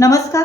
नमस्कार.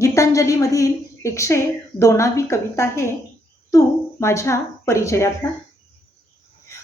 गीतांजलीमधील एकशे दोनावी कविता आहे तू माझ्या परिचयातला.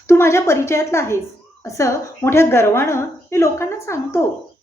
तू माझ्या परिचयातला आहेस असं मोठ्या गर्वानं मी लोकांना सांगतो.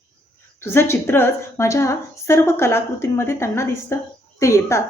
तुझं चित्रच माझ्या सर्व कलाकृतींमध्ये त्यांना दिसतं. ते येतात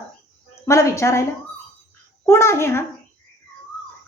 मला विचारायला कोण आहे हा?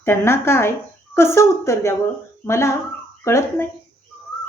त्यांना काय कसं उत्तर द्यावं मला कळत नाही.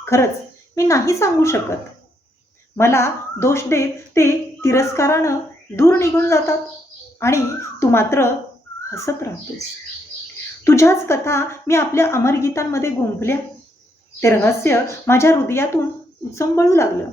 खरंच मी नाही सांगू शकत. मला दोष देत ते तिरस्कारानं दूर निघून जातात आणि तू मात्र हसत राहतोस. तुझ्याच कथा मी आपल्या अमरगीतांमध्ये गुंफल्या. ते रहस्य माझ्या हृदयातून उचंबळू लागलं.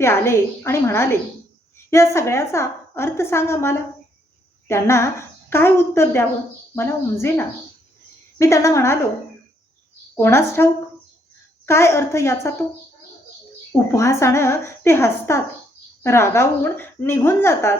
ते आले आणि म्हणाले या सगळ्याचा अर्थ सांगा मला त्यांना काय उत्तर द्यावं? मला उमजेना मी त्यांना म्हणालो कोणास ठाऊक? काय अर्थ याचा तो? उपहासानं ते हसतात. रागावून निघून जातात.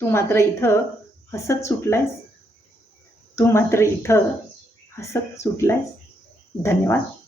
तू मात्र इथं हसत सुटलायस. तू मात्र इथं हसत सुटलायस. धन्यवाद.